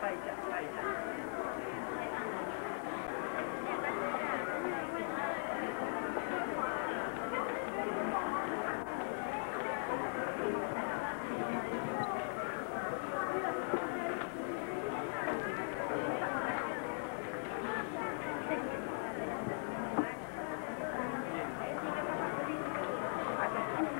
打一下。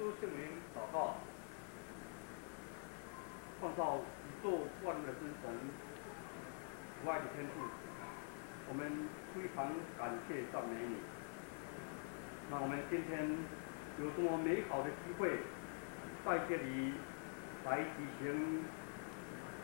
稣圣名祷告，创造宇宙万物的真神，无爱的天父，我们非常感谢赞美你。那我们今天有这么美好的机会，在这里来举行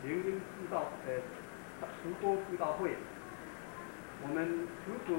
灵音布道呃直播布道会，我们求主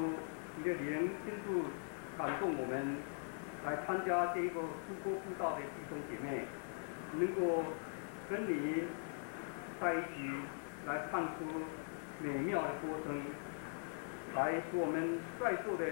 你的灵亲自感动我们。来参加这个出国布道的弟兄姐妹，能够跟你在一起来唱出美妙的歌声，来使我们在座的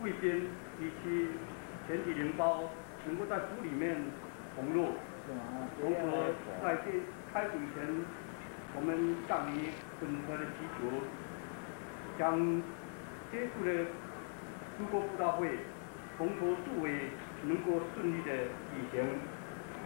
贵宾以及全体同胞能够在主里面同乐。同时，在这开始以前，我们向你恳恳的祈求，将结束的出国布道会。从头至尾能够顺利的举行，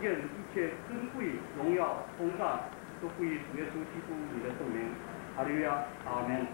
愿一切尊贵、荣耀、丰盛都归于主耶稣基督你的圣名。哈利路亚，阿门。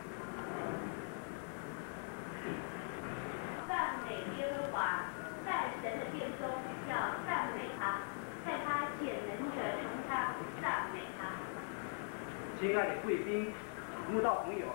赞美耶和华，在神的殿中要赞美他，在他显能者中他赞美他。亲爱的贵宾、慕道朋友、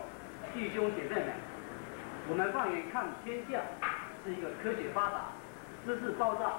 弟兄姐妹们，我们放眼看天下。是一个科学发达、知识爆炸、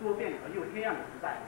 多变而又黑暗的时代，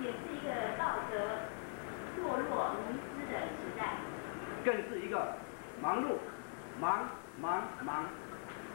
也是一个道德堕落迷失的时代，更是一个忙碌、忙忙忙、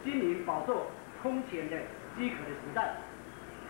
心灵饱受空前的饥渴的时代。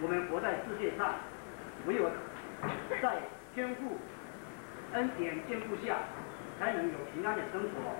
我们活在世界上，唯有在天赋恩典兼顾下，才能有平安的生活。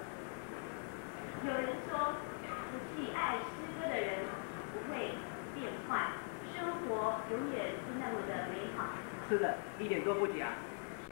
有人说，不弃爱诗歌。的人不会变坏，生活永远是那么的美好。是的，一点都不假。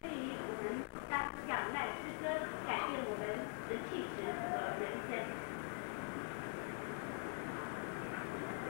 对于我们当仰赖之歌改变我们的气质和人生，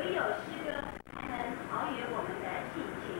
唯有诗歌才能陶冶我们的性情，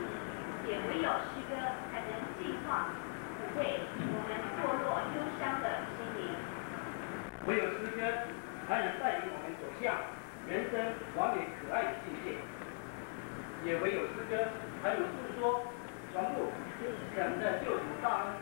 也唯有诗歌才能净化抚慰我们堕落忧伤的心灵。唯有诗歌才能带领我们走向。人生完美可爱的境界，也唯有诗歌才能诉说全部神的救赎大恩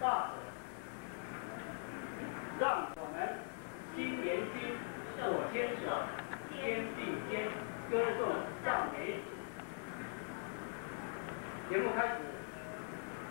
大德，让我们心连心，手牵手，肩并肩，歌颂赞美。节目开始，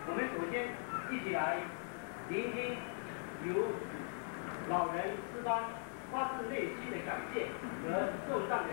我们首先一起来聆听由老人诗班。发自内心的感谢和受上的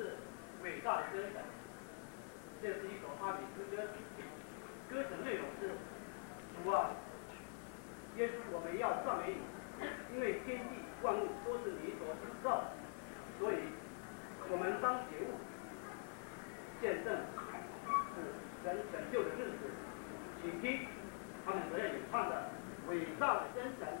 伟大的真神。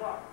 o'clock.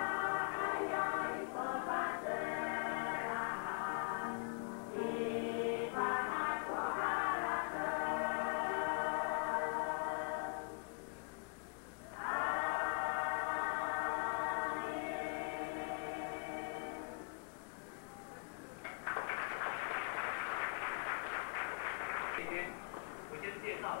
我先介绍，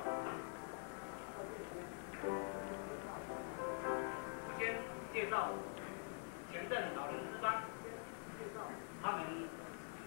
我先介绍全镇老人之邦。他们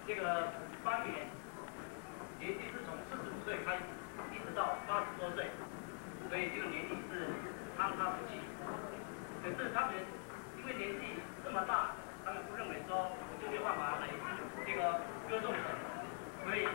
这个八年，年纪是从四十五岁开始，一直到八十多岁，所以这个年纪是参差不齐。可是他们因为年纪这么大，他们不认为说就没有办法来这个歌颂神，所以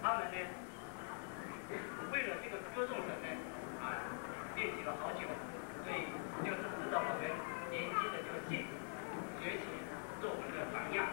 他们呢，为了这个歌颂神呢，啊，练习了好久，所以就是知道我们年轻的这个信学习做我们的榜样。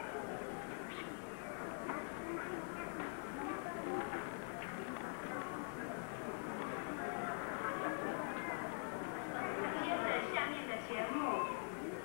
接着下面的节目，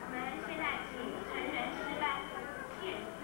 我们现在请成人诗班献诗，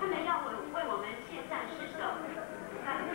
他们要为为我们献上诗首，那诗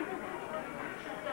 歌。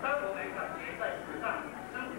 当我们感觉在世上生活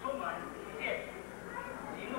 充满疲倦、寂寞、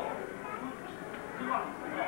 失望的时候，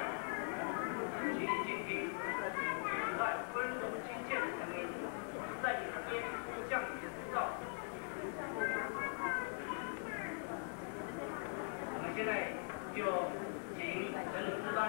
请你静听，在温柔亲切的声音，在你耳边向你呼召。我们现在就请成人诗班。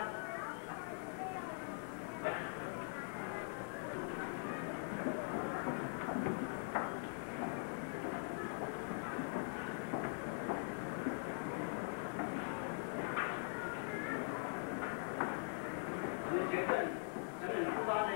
我们学生成人出发呢，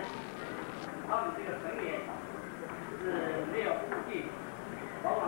他们这个成员是没有固定，往往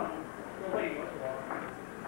都会有所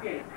变。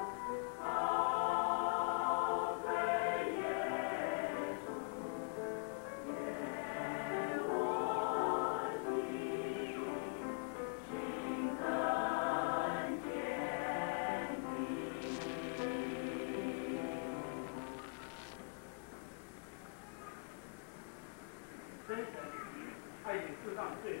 派遣世上罪人，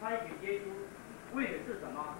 派遣耶稣，为的是什么？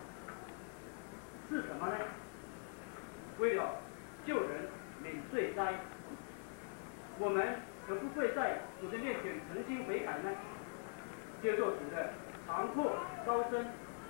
是什么呢？为了救人免罪灾。我们可不会在主的面前诚心悔改呢，接受主的长阔高深、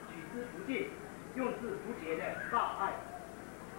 取之不尽、用之不竭的大爱。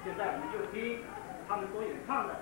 现在我们就听他们所演唱的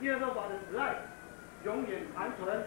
《耶和华的慈爱》。永远长存。